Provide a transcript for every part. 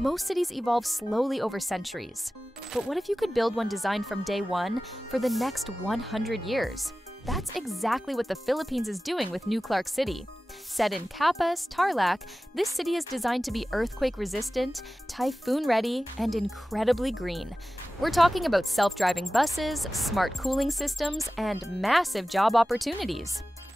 Most cities evolve slowly over centuries. But what if you could build one designed from day one for the next 100 years? That's exactly what the Philippines is doing with New Clark City. Set in Capas, Tarlac, this city is designed to be earthquake resistant, typhoon ready, and incredibly green. We're talking about self driving buses, smart cooling systems, and massive job opportunities.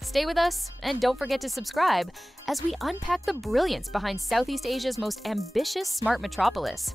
Stay with us and don't forget to subscribe as we unpack the brilliance behind Southeast Asia's most ambitious smart metropolis.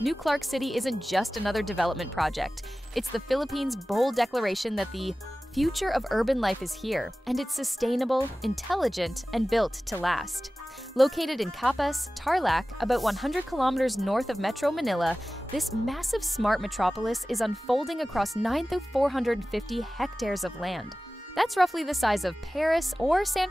New Clark City isn't just another development project. It's the Philippines' bold declaration that the future of urban life is here, and it's sustainable, intelligent, and built to last. Located in Capas, Tarlac, about 100 kilometers north of Metro Manila, this massive smart metropolis is unfolding across 9,450 hectares of land. That's roughly the size of Paris or San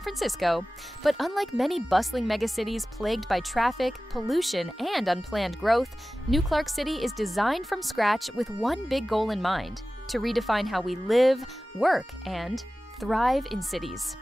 Francisco. But unlike many bustling megacities plagued by traffic, pollution, and unplanned growth, New Clark City is designed from scratch with one big goal in mind to redefine how we live, work, and thrive in cities.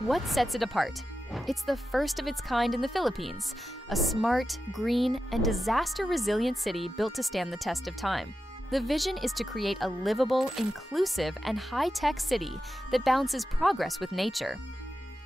What sets it apart? It's the first of its kind in the Philippines, a smart, green, and disaster resilient city built to stand the test of time. The vision is to create a livable, inclusive, and high tech city that balances progress with nature.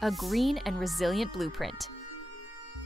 A green and resilient blueprint.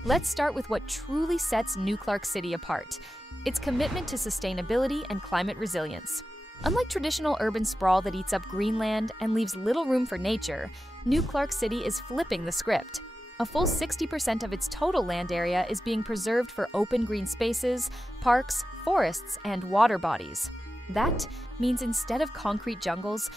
Let's start with what truly sets New Clark City apart its commitment to sustainability and climate resilience. Unlike traditional urban sprawl that eats up greenland and leaves little room for nature, New Clark City is flipping the script. A full 60% of its total land area is being preserved for open green spaces, parks, forests, and water bodies. That means instead of concrete jungles,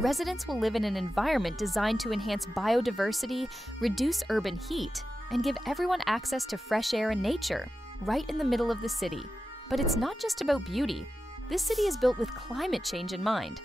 residents will live in an environment designed to enhance biodiversity, reduce urban heat, and give everyone access to fresh air and nature, right in the middle of the city. But it's not just about beauty. This city is built with climate change in mind.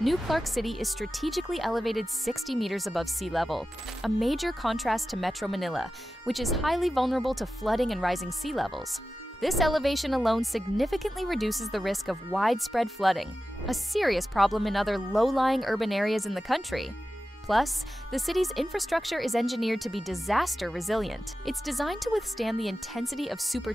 New Clark City is strategically elevated 60 meters above sea level, a major contrast to Metro Manila, which is highly vulnerable to flooding and rising sea levels. This elevation alone significantly reduces the risk of widespread flooding, a serious problem in other low-lying urban areas in the country. Plus, the city's infrastructure is engineered to be disaster resilient. It's designed to withstand the intensity of super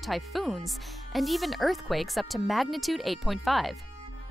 typhoons and even earthquakes up to magnitude 8.5.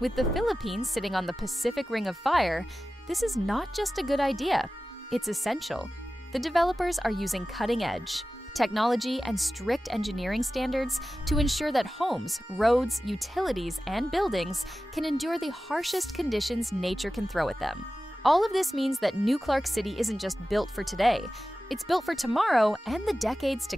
With the Philippines sitting on the Pacific Ring of Fire, this is not just a good idea, it's essential. The developers are using cutting edge technology and strict engineering standards to ensure that homes, roads, utilities, and buildings can endure the harshest conditions nature can throw at them. All of this means that New Clark City isn't just built for today, it's built for tomorrow and the decades to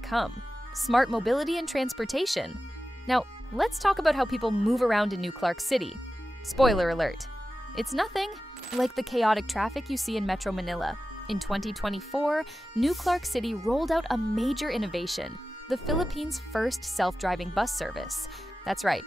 come. Smart mobility and transportation. Now, let's talk about how people move around in New Clark City. Spoiler alert. It's nothing like the chaotic traffic you see in Metro Manila. In 2024, New Clark City rolled out a major innovation, the Philippines' first self-driving bus service. That's right.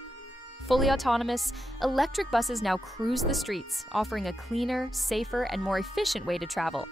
Fully autonomous, electric buses now cruise the streets, offering a cleaner, safer, and more efficient way to travel.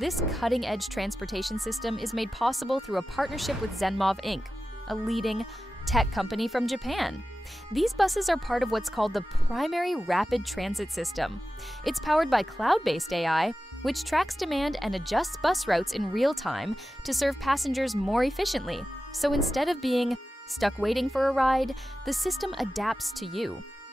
This cutting-edge transportation system is made possible through a partnership with Zenmov Inc., a leading tech company from Japan. These buses are part of what's called the Primary Rapid Transit System. It's powered by cloud-based AI, which tracks demand and adjusts bus routes in real time to serve passengers more efficiently. So instead of being stuck waiting for a ride, the system adapts to you.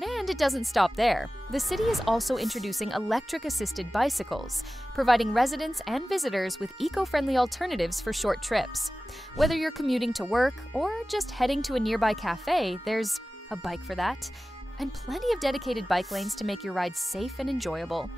And it doesn't stop there. The city is also introducing electric assisted bicycles, providing residents and visitors with eco friendly alternatives for short trips. Whether you're commuting to work or just heading to a nearby cafe, there's a bike for that, and plenty of dedicated bike lanes to make your ride safe and enjoyable.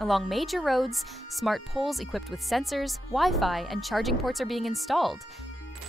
Along major roads, smart poles equipped with sensors, Wi Fi, and charging ports are being installed.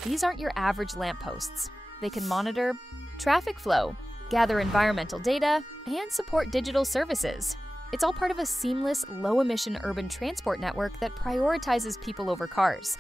These aren't your average lampposts. They can monitor traffic flow, gather environmental data, and support digital services. It's all part of a seamless, low emission urban transport network that prioritizes people over cars.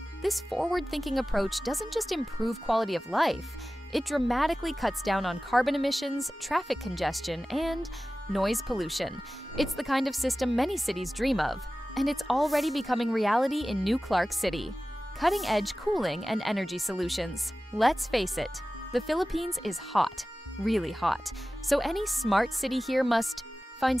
This forward thinking approach doesn't just improve quality of life, it dramatically cuts down on carbon emissions, traffic congestion, and noise pollution. It's the kind of system many cities dream of, and it's already becoming reality in New Clark City. Cutting edge cooling and energy solutions. Let's face it, the Philippines is hot, really hot, so any smart city here must find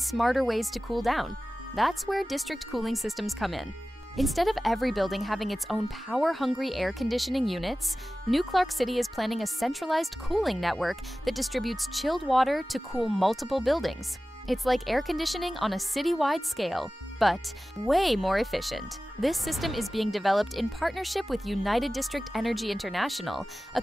smarter ways to cool down. That's where district cooling systems come in. Instead of every building having its own power-hungry air conditioning units, New Clark City is planning a centralized cooling network that distributes chilled water to cool multiple buildings. It's like air conditioning on a citywide scale, but way more efficient. This system is being developed in partnership with United District Energy International, a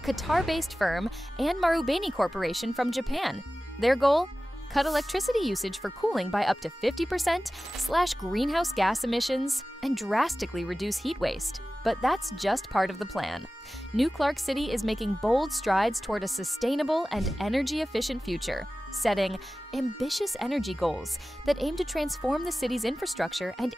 Qatar-based firm, and Marubeni Corporation from Japan. Their goal? Cut electricity usage for cooling by up to 50%, slash greenhouse gas emissions, and drastically reduce heat waste. But that's just part of the plan. New Clark City is making bold strides toward a sustainable and energy efficient future, setting ambitious energy goals that aim to transform the city's infrastructure and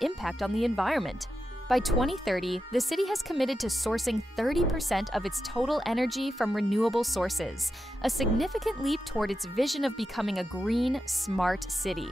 impact on the environment. By 2030, the city has committed to sourcing 30% of its total energy from renewable sources, a significant leap toward its vision of becoming a green, smart city.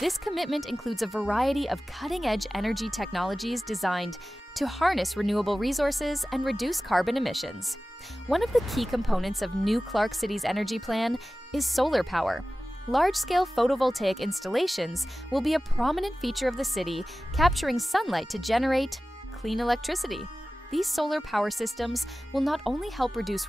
This commitment includes a variety of cutting-edge energy technologies designed to harness renewable resources and reduce carbon emissions. One of the key components of New Clark City's energy plan is solar power, large-scale photovoltaic installations will be a prominent feature of the city, capturing sunlight to generate clean electricity. These solar power systems will not only help reduce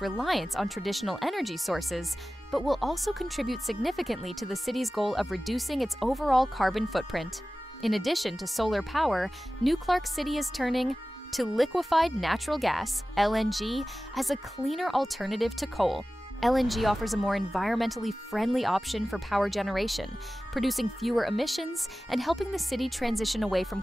reliance on traditional energy sources, but will also contribute significantly to the city's goal of reducing its overall carbon footprint. In addition to solar power, New Clark City is turning to liquefied natural gas, LNG, as a cleaner alternative to coal, LNG offers a more environmentally friendly option for power generation, producing fewer emissions and helping the city transition away from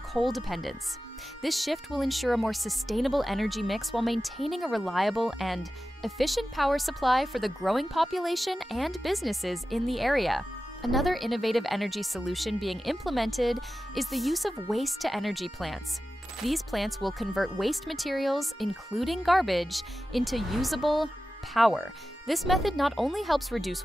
coal dependence. This shift will ensure a more sustainable energy mix while maintaining a reliable and efficient power supply for the growing population and businesses in the area. Another innovative energy solution being implemented is the use of waste to energy plants. These plants will convert waste materials, including garbage, into usable power. This method not only helps reduce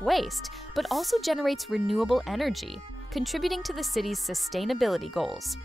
waste, but also generates renewable energy, contributing to the city's sustainability goals.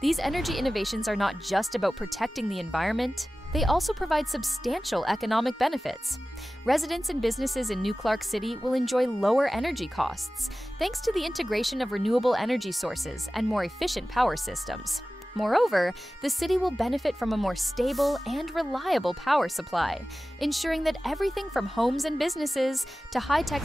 These energy innovations are not just about protecting the environment, they also provide substantial economic benefits. Residents and businesses in New Clark City will enjoy lower energy costs, thanks to the integration of renewable energy sources and more efficient power systems. Moreover, the city will benefit from a more stable and reliable power supply, ensuring that everything from homes and businesses to high-tech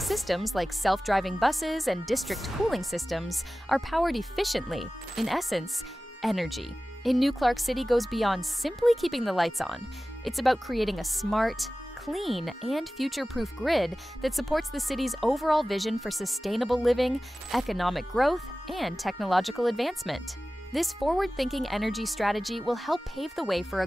systems like self-driving buses and district cooling systems are powered efficiently, in essence, energy. In New Clark City goes beyond simply keeping the lights on. It's about creating a smart, clean, and future-proof grid that supports the city's overall vision for sustainable living, economic growth, and technological advancement. This forward-thinking energy strategy will help pave the way for a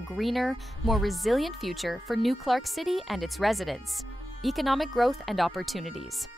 greener, more resilient future for New Clark City and its residents. Economic growth and opportunities.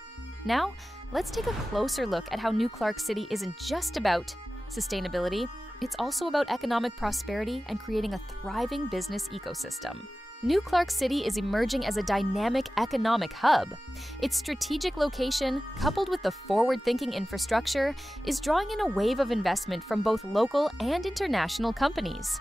Now, let's take a closer look at how New Clark City isn't just about sustainability, it's also about economic prosperity and creating a thriving business ecosystem. New Clark City is emerging as a dynamic economic hub. Its strategic location, coupled with the forward-thinking infrastructure, is drawing in a wave of investment from both local and international companies.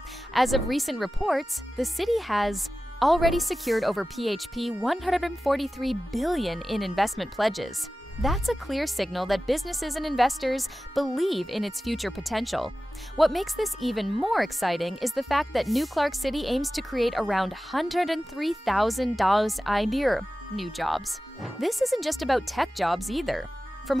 As of recent reports, the city has already secured over PHP 143 billion in investment pledges, that's a clear signal that businesses and investors believe in its future potential. What makes this even more exciting is the fact that New Clark City aims to create around 103,000 DAOs IBIR new jobs. This isn't just about tech jobs either. From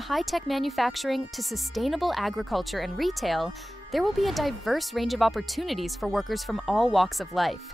high-tech manufacturing to sustainable agriculture and retail, there will be a diverse range of opportunities for workers from all walks of life.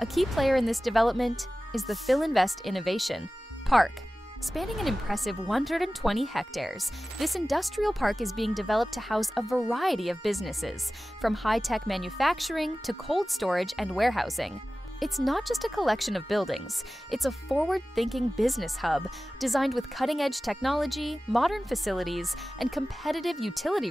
A key player in this development is the Filinvest Innovation Park, Spanning an impressive 120 hectares, this industrial park is being developed to house a variety of businesses, from high-tech manufacturing to cold storage and warehousing. It's not just a collection of buildings, it's a forward-thinking business hub designed with cutting-edge technology, modern facilities, and competitive utility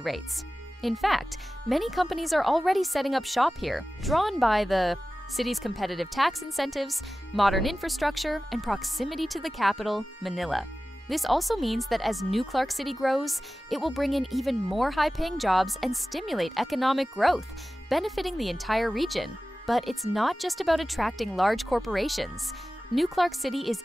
rates. In fact, many companies are already setting up shop here, drawn by the city's competitive tax incentives, modern infrastructure, and proximity to the capital, Manila. This also means that as New Clark City grows, it will bring in even more high-paying jobs and stimulate economic growth, benefiting the entire region. But it's not just about attracting large corporations. New Clark City is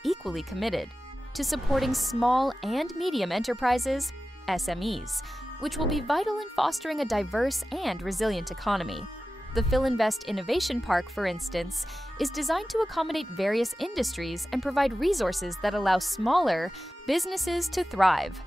equally committed to supporting small and medium enterprises, SMEs, which will be vital in fostering a diverse and resilient economy. The Filinvest Innovation Park, for instance, is designed to accommodate various industries and provide resources that allow smaller businesses to thrive.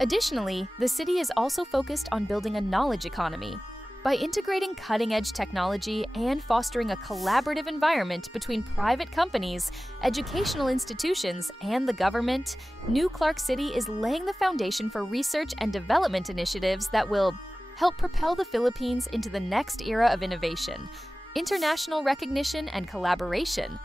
Additionally, the city is also focused on building a knowledge economy. By integrating cutting edge technology and fostering a collaborative environment between private companies, educational institutions, and the government, New Clark City is laying the foundation for research and development initiatives that will help propel the Philippines into the next era of innovation, international recognition, and collaboration.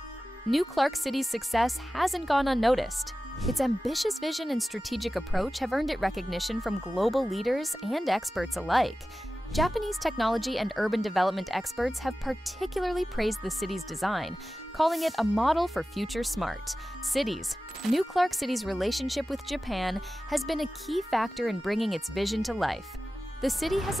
New Clark City's success hasn't gone unnoticed. Its ambitious vision and strategic approach have earned it recognition from global leaders and experts alike. Japanese technology and urban development experts have particularly praised the city's design, calling it a model for future smart cities. New Clark City's relationship with Japan has been a key factor in bringing its vision to life. The city has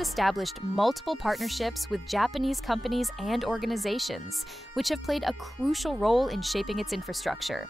established multiple partnerships with Japanese companies and organizations, which have played a crucial role in shaping its infrastructure.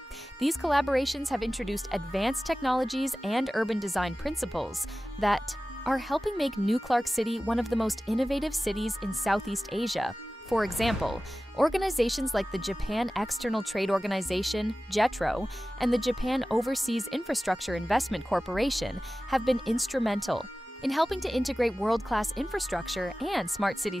These collaborations have introduced advanced technologies and urban design principles that are helping make New Clark City one of the most innovative cities in Southeast Asia. For example, organizations like the Japan External Trade Organization, JETRO, and the Japan Overseas Infrastructure Investment Corporation have been instrumental in helping to integrate world-class infrastructure and smart city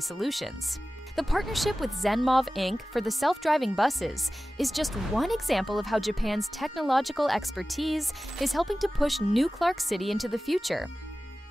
solutions. The partnership with Zenmov Inc. for the self-driving buses is just one example of how Japan's technological expertise is helping to push New Clark City into the future.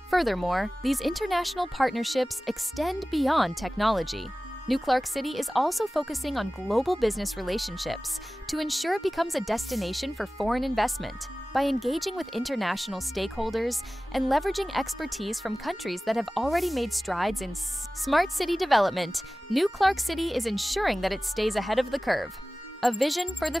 Furthermore, these international partnerships extend beyond technology. New Clark City is also focusing on global business relationships to ensure it becomes a destination for foreign investment by engaging with international stakeholders and leveraging expertise from countries that have already made strides in smart city development, New Clark City is ensuring that it stays ahead of the curve. A vision for the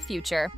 future.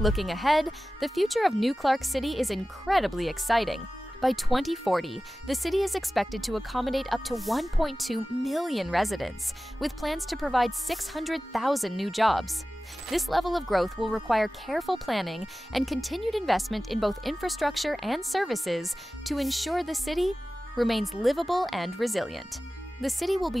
Looking ahead, the future of New Clark City is incredibly exciting. By 2040, the city is expected to accommodate up to 1.2 million residents, with plans to provide 600,000 new jobs. This level of growth will require careful planning and continued investment in both infrastructure and services to ensure the city remains livable and resilient. The city will be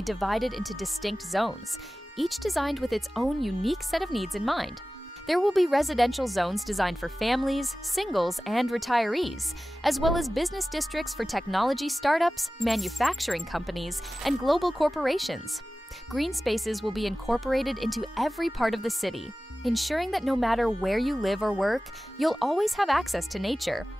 divided into distinct zones, each designed with its own unique set of needs in mind. There will be residential zones designed for families, singles, and retirees, as well as business districts for technology startups, manufacturing companies, and global corporations. Green spaces will be incorporated into every part of the city, ensuring that no matter where you live or work, you'll always have access to nature.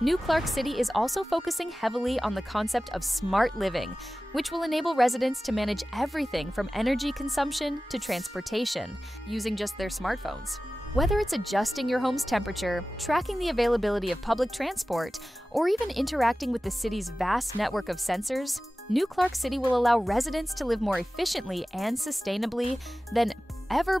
New Clark City is also focusing heavily on the concept of smart living, which will enable residents to manage everything from energy consumption to transportation using just their smartphones. Whether it's adjusting your home's temperature, tracking the availability of public transport, or even interacting with the city's vast network of sensors, New Clark City will allow residents to live more efficiently and sustainably than ever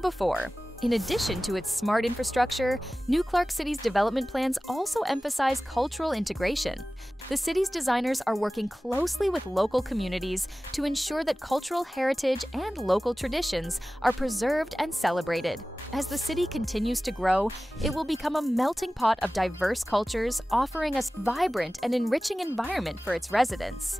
before. In addition to its smart infrastructure, New Clark City's development plans also emphasize cultural integration. The city's designers are working closely with local communities to ensure that cultural heritage and local traditions are preserved and celebrated. As the city continues to grow, it will become a melting pot of diverse cultures, offering a vibrant and enriching environment for its residents.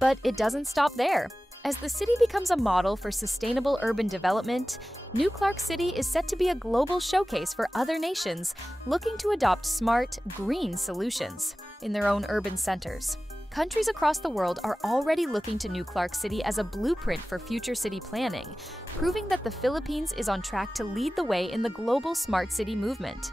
But it doesn't stop there. As the city becomes a model for sustainable urban development, New Clark City is set to be a global showcase for other nations looking to adopt smart, green solutions in their own urban centers. Countries across the world are already looking to New Clark City as a blueprint for future city planning, proving that the Philippines is on track to lead the way in the global smart city movement.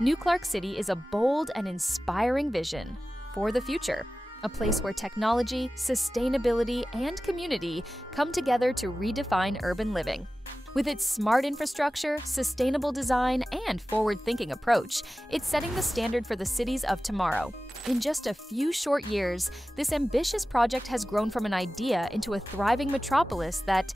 New Clark City is a bold and inspiring vision for the future a place where technology, sustainability, and community come together to redefine urban living. With its smart infrastructure, sustainable design, and forward thinking approach, it's setting the standard for the cities of tomorrow. In just a few short years, this ambitious project has grown from an idea into a thriving metropolis that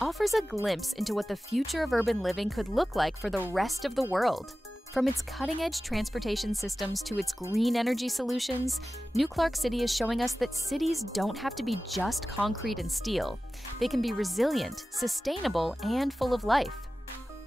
offers a glimpse into what the future of urban living could look like for the rest of the world. From its cutting edge transportation systems to its green energy solutions, New Clark City is showing us that cities don't have to be just concrete and steel. They can be resilient, sustainable, and full of life.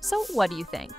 So, what do you think?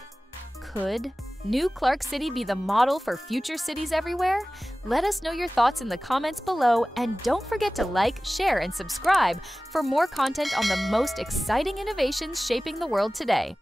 Could New Clark City be the model for future cities everywhere? Let us know your thoughts in the comments below and don't forget to like, share, and subscribe for more content on the most exciting innovations shaping the world today.